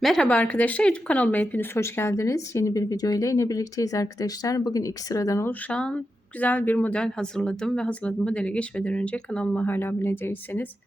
Merhaba arkadaşlar YouTube kanalıma hepiniz hoş geldiniz. Yeni bir video ile yine birlikteyiz arkadaşlar. Bugün iki sıradan oluşan güzel bir model hazırladım ve hazırladığım modele geçmeden önce kanalıma hala abone değilseniz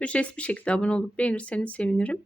ücretsiz bir şekilde abone olup beğenirseniz sevinirim.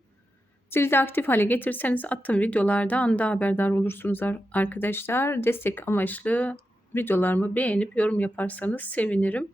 Zili aktif hale getirirseniz attığım videolarda anda haberdar olursunuz arkadaşlar. Destek amaçlı videolarımı beğenip yorum yaparsanız sevinirim.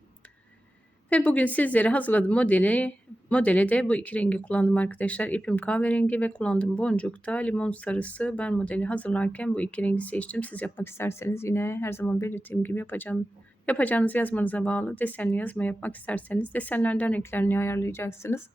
Ve bugün sizlere hazırladığım modeli, modele de bu iki rengi kullandım arkadaşlar. İpim kahverengi ve kullandığım boncuk da limon sarısı. Ben modeli hazırlarken bu iki rengi seçtim. Siz yapmak isterseniz yine her zaman belirttiğim gibi yapacağım. Yapacağınız yazmanıza bağlı. Desenli yazma yapmak isterseniz desenlerden renklerini ayarlayacaksınız.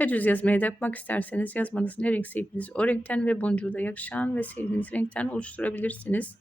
Ve düz yazmaya da yapmak isterseniz yazmanız ne renkse ipiniz o renkten ve boncuğu da yakışan ve sevdiğiniz renkten oluşturabilirsiniz.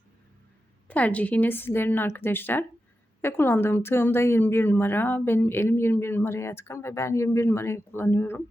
Tercih yine sizlerin arkadaşlar. Ve kullandığım tığım da 21 numara. Benim elim 21 numaraya yatkın ve ben 21 numarayı kullanıyorum.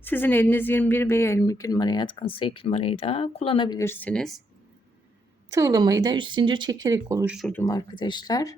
Sizin eliniz 21 veya 22 numaraya yatkınsa 2 numarayı da kullanabilirsiniz. Tığlamayı da 3 zincir çekerek oluşturdum arkadaşlar.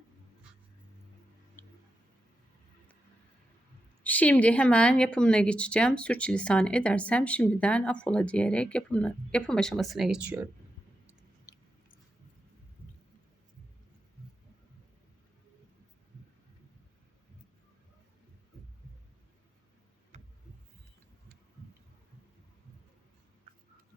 Şimdi hemen yapımına geçeceğim. Sürçülisan edersem şimdiden affola diyerek yapımına, yapım aşamasına geçiyorum.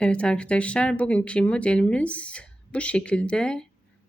Evet arkadaşlar bugünkü modelimiz bu şekilde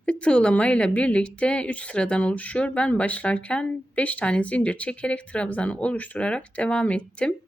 ve tığlama ile birlikte 3 sıradan oluşuyor. Ben başlarken 5 tane zincir çekerek trabzanı oluşturarak devam ettim.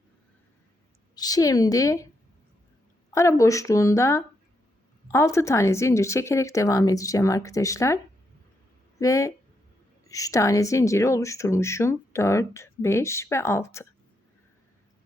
Şimdi ara boşluğunda 6 tane zincir çekerek devam edeceğim arkadaşlar. Ve 3 tane zinciri oluşturmuşum. 4, 5 ve 6.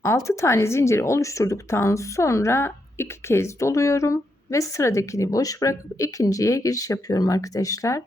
6 tane zinciri oluşturduktan sonra iki kez doluyorum ve sıradakini boş bırakıp ikinciye giriş yapıyorum arkadaşlar.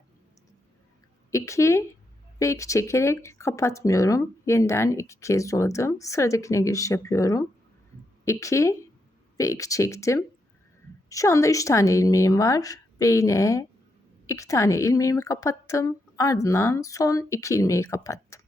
2 ve 2 çekerek kapatmıyorum. Yeniden iki kez doladım. Sıradakine giriş yapıyorum. 2 ve 2 çektim. Şu anda 3 tane ilmeğim var. Beyne 2 tane ilmeğimi kapattım. Ardından son 2 ilmeği kapattım.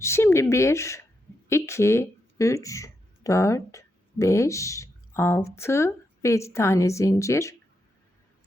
Şimdi 1 2 3 4 5, 6 ve 7 tane zincir.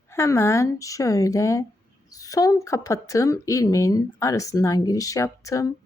Hemen şöyle son kapattığım ilmeğin arasından giriş yaptım.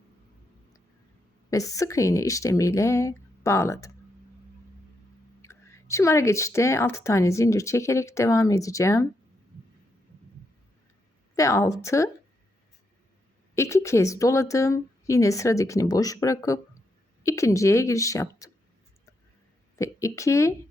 Ve sık iğne işlemiyle bağladım. Şimdi ara geçişte 6 tane zincir çekerek devam edeceğim. Ve 6 iki kez doladım. Yine sıradakini boş bırakıp ikinciye giriş yaptım ve 2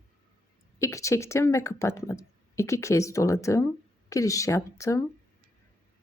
2 çektim ve kapatmadım. 2 kez doladım. Giriş yaptım.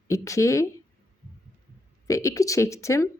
2 ve 2 çektim.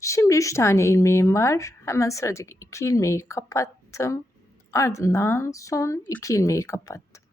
Şimdi 3 tane ilmeğim var. Hemen sıradaki 2 ilmeği kapattım. Ardından son 2 ilmeği kapattım.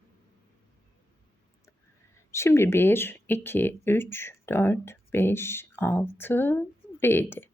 Şimdi 1, 2, 3, 4, 5, 6 ve 7.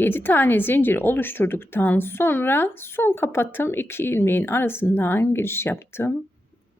7 tane zincir oluşturduktan sonra son kapattım. 2 ilmeğin arasından giriş yaptım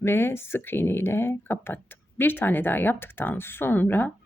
ve sık iğne ile kapattım. Bir tane daha yaptıktan sonra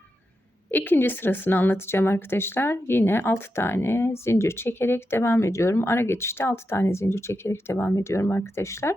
ikinci sırasını anlatacağım arkadaşlar. Yine 6 tane zincir çekerek devam ediyorum. Ara geçişte 6 tane zincir çekerek devam ediyorum arkadaşlar.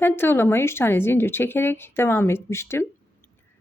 Ben tığlamayı 3 tane zincir çekerek devam etmiştim.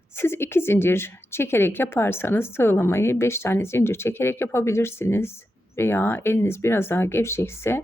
Siz iki zincir çekerek yaparsanız tığlamayı 5 tane zincir çekerek yapabilirsiniz. Veya eliniz biraz daha gevşekse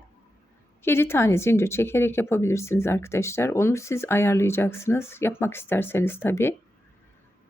7 tane zincir çekerek yapabilirsiniz arkadaşlar. Onu siz ayarlayacaksınız. Yapmak isterseniz tabi.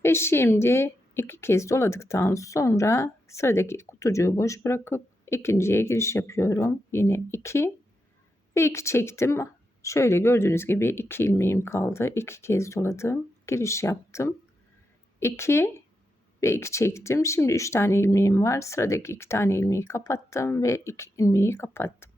Ve şimdi iki kez doladıktan sonra sıradaki kutucuğu boş bırakıp ikinciye giriş yapıyorum. Yine 2 ve 2 çektim. Şöyle gördüğünüz gibi 2 ilmeğim kaldı. 2 kez doladım. Giriş yaptım. 2 ve 2 çektim. Şimdi 3 tane ilmeğim var. Sıradaki 2 tane ilmeği kapattım ve 2 ilmeği kapattım.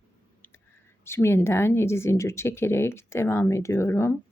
Şimdi yeniden 7 zincir çekerek devam ediyorum.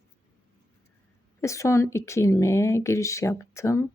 Ve son iki ilmeğe giriş yaptım.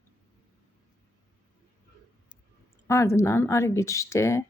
Ardından ara geçişte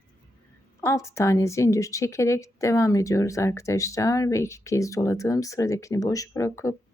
6 tane zincir çekerek devam ediyoruz arkadaşlar ve iki kez doladım sıradakini boş bırakıp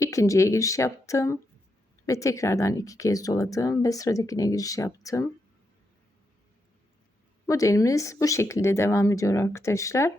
ikinciye giriş yaptım ve tekrardan iki kez doladım ve sıradakine giriş yaptım modelimiz bu şekilde devam ediyor arkadaşlar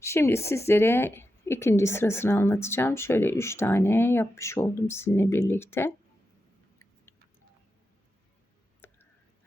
şimdi sizlere ikinci sırasını anlatacağım şöyle üç tane yapmış oldum sizinle birlikte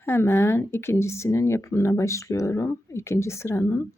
Hemen ikincisinin yapımına başlıyorum. İkinci sıranın.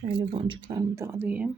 Şöyle boncuklarımı da alayım.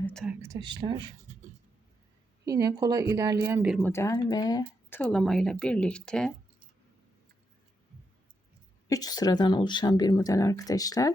Evet arkadaşlar. Yine kolay ilerleyen bir model ve tığlamayla birlikte 3 sıradan oluşan bir model arkadaşlar.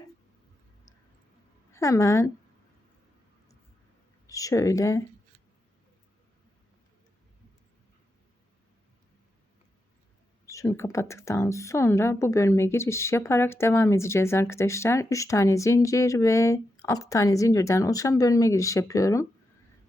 Hemen şöyle Şunu kapattıktan sonra bu bölüme giriş yaparak devam edeceğiz arkadaşlar. 3 tane zincir ve 6 tane zincirden oluşan bölüme giriş yapıyorum.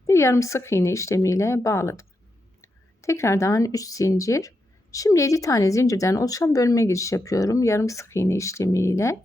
Ve yarım sık iğne işlemiyle bağladım. Tekrardan 3 zincir. Şimdi 7 tane zincirden oluşan bölüme giriş yapıyorum. Yarım sık iğne işlemiyle.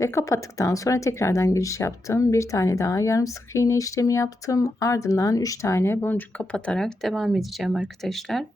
Ve kapattıktan sonra tekrardan giriş yaptım. Bir tane daha yarım sık iğne işlemi yaptım. Ardından 3 tane boncuk kapatarak devam edeceğim arkadaşlar.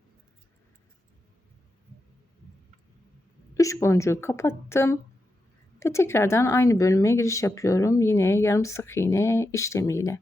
3 boncuğu kapattım ve tekrardan aynı bölüme giriş yapıyorum. Yine yarım sık iğne işlemiyle.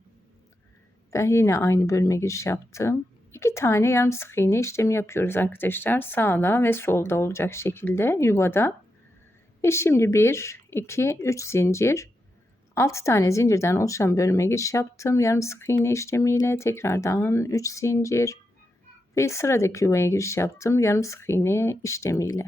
Ben yine aynı bölüme giriş yaptım. İki tane yarım sık iğne işlemi yapıyoruz arkadaşlar. Sağda ve solda olacak şekilde yuvada. Ve şimdi 1, 2, 3 zincir. 6 tane zincirden oluşan bölüme giriş yaptım. Yarım sık iğne işlemiyle tekrardan 3 zincir ve sıradaki yuvaya giriş yaptım. Yarım sık iğne işlemiyle.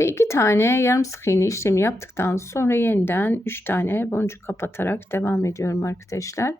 Ve iki tane yarım sık iğne işlemi yaptıktan sonra yeniden üç tane boncuk kapatarak devam ediyorum arkadaşlar.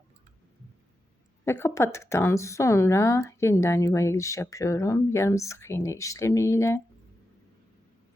Ve kapattıktan sonra yeniden yuvaya giriş yapıyorum. Yarım sık iğne işlemiyle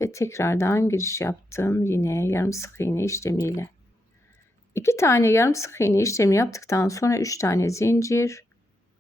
ve tekrardan giriş yaptım yine yarım sık iğne işlemiyle. İki tane yarım sık iğne işlemi yaptıktan sonra üç tane zincir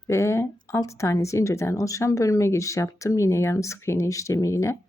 ve altı tane zincirden oluşan bölüme giriş yaptım yine yarım sık iğne işlemiyle.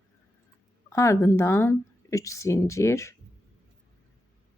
Ardından 3 zincir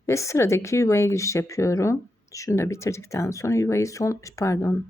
ve sıradaki yuvaya giriş yapıyorum. Şunu da bitirdikten sonra yuvayı son pardon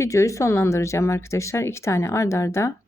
videoyu sonlandıracağım arkadaşlar. iki tane ardarda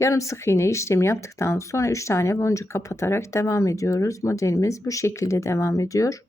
yarım sık iğne işlemi yaptıktan sonra 3 tane boncuk kapatarak devam ediyoruz. Modelimiz bu şekilde devam ediyor.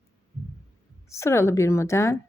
Sıralı bir model.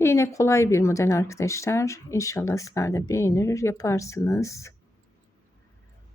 Ve yine kolay bir model arkadaşlar. İnşallah sizler de beğenir yaparsınız.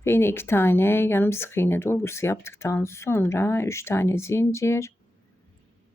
Ve yine iki tane yarım sık iğne dolgusu yaptıktan sonra üç tane zincir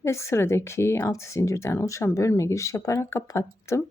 ve sıradaki altı zincirden oluşan bölme giriş yaparak kapattım.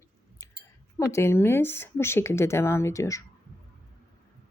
Modelimiz bu şekilde devam ediyor.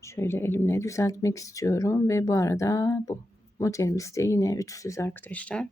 Şöyle elimle düzeltmek istiyorum ve bu arada bu modelimiz de yine üçsüz arkadaşlar.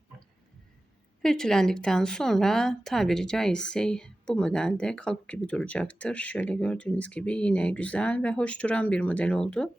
Ütülendikten sonra tabiri caizse bu modelde kalıp gibi duracaktır. Şöyle gördüğünüz gibi yine güzel ve hoş duran bir model oldu.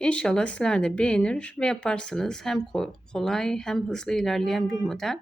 İnşallah sizler de beğenir ve yaparsınız. Hem kolay hem hızlı ilerleyen bir model.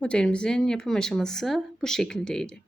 Modelimizin yapım aşaması bu şekildeydi.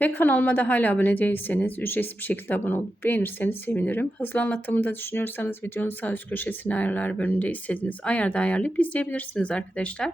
Ve kanalıma da hala abone değilseniz ücretsiz bir şekilde abone olup beğenirseniz sevinirim. Hızlı anlatımını da düşünüyorsanız videonun sağ üst köşesine ayarlar bölümünde istediğiniz ayarda ayarlayıp izleyebilirsiniz arkadaşlar.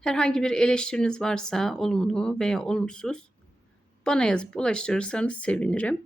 Herhangi bir eleştiriniz varsa olumlu veya olumsuz bana yazıp ulaştırırsanız sevinirim.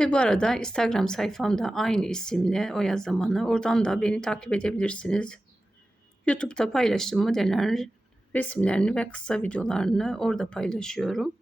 Ve bu arada Instagram sayfamda aynı isimle o yaz zamanı oradan da beni takip edebilirsiniz. YouTube'da paylaştığım modellerin resimlerini ve kısa videolarını orada paylaşıyorum.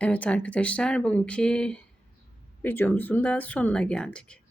Evet arkadaşlar bugünkü videomuzun da sonuna geldik.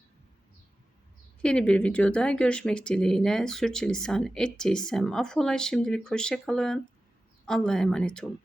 Yeni bir videoda görüşmek dileğiyle sürçülisan ettiysem affola şimdilik hoşçakalın. Allah'a emanet olun.